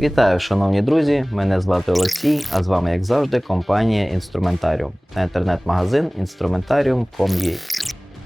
Вітаю, шановні друзі! Мене звати Олексій, а з вами, як завжди, компанія Інструментаріум та інтернет-магазин Instrumentarium.com.ua.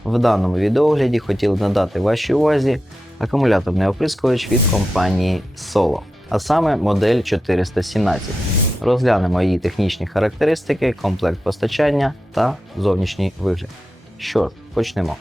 В даному відеогляді хотів надати вашій увазі акумуляторний оприскувач від компанії Solo, а саме модель 417. Розглянемо її технічні характеристики, комплект постачання та зовнішній вигляд. Що ж, почнемо.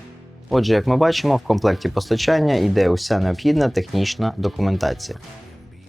Отже, як ми бачимо, в комплекті постачання йде уся необхідна технічна документація.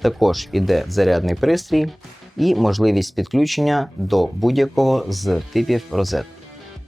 Також іде зарядний пристрій і можливість підключення до будь-якого з типів розет.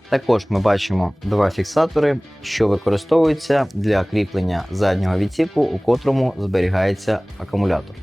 Також ми бачимо два фіксатори, що використовуються для кріплення заднього відсіку, у котрому зберігається акумулятор.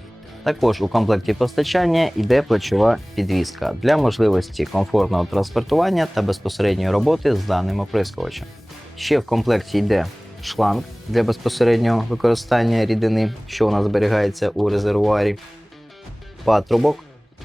Також у комплекті постачання йде плечова підвіска для можливості комфортного транспортування та безпосередньої роботи з даним оприскувачем. Ще в комплекті йде шланг для безпосереднього використання рідини, що у нас зберігається у резервуарі, патрубок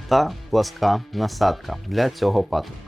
та пласка насадка для цього патрубка.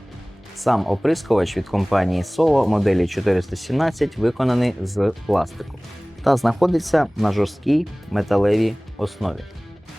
Сам оприскувач від компанії Solo моделі 417 виконаний з пластику та знаходиться на жорсткій металевій основі,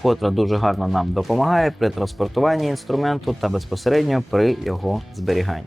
котра дуже гарно нам допомагає при транспортуванні інструменту та безпосередньо при його зберіганні.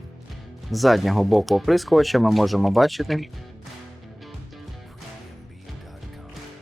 З заднього боку оприскувача ми можемо бачити,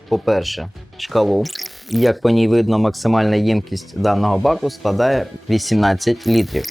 по-перше, шкалу. Як по ній видно, максимальна ємкість даного баку складає 18 літрів,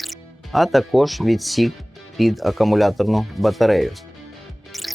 а також відсік під акумуляторну батарею.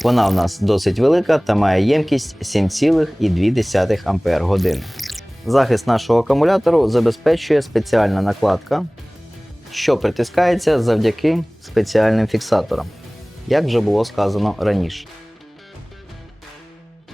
Вона у нас досить велика та має ємкість 7,2 Ампер години. Захист нашого акумулятору забезпечує спеціальна накладка, що притискається завдяки спеціальним фіксаторам, як вже було сказано раніше.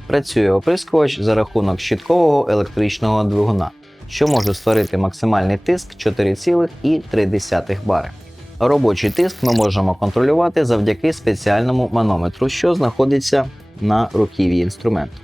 Працює оприскувач за рахунок щиткового електричного двигуна, що може створити максимальний тиск 4,3 бари. Робочий тиск ми можемо контролювати завдяки спеціальному манометру, що знаходиться на руків'ї інструменту.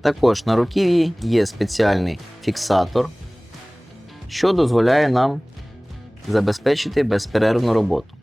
Також на руків'ї є спеціальний фіксатор, що дозволяє нам забезпечити безперервну роботу.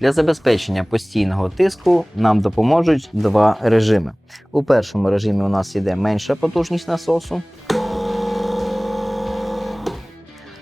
Для забезпечення постійного тиску нам допоможуть два режими. У першому режимі у нас йде менша потужність насосу,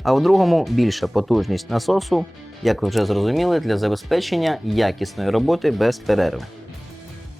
а у другому більша потужність насосу, як ви вже зрозуміли, для забезпечення якісної роботи без перерви.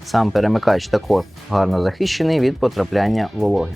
Сам перемикач також гарно захищений від потрапляння вологи.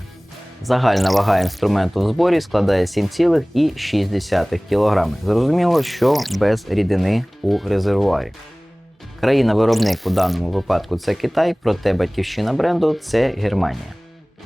Загальна вага інструменту в зборі складає 7,6 кг. Зрозуміло, що без рідини у резервуарі. Країна-виробник у даному випадку це Китай, проте батьківщина бренду це Германія.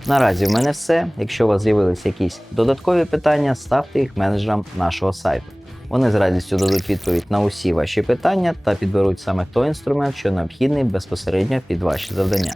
Наразі в мене все. Якщо у вас з'явилися якісь додаткові питання, ставте їх менеджерам нашого сайту. Вони з радістю дадуть відповідь на усі ваші питання та підберуть саме той інструмент, що необхідний безпосередньо під ваші завдання.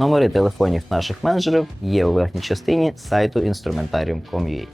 Номери телефонів наших менеджерів є у верхній частині сайту instrumentarium.com.ua.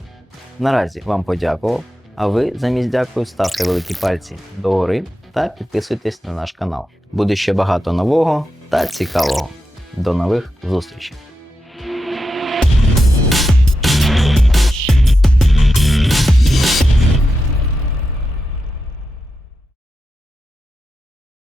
Наразі вам подякував, а ви замість дякую ставте великі пальці догори та підписуйтесь на наш канал. Буде ще багато нового та цікавого. До нових зустрічей!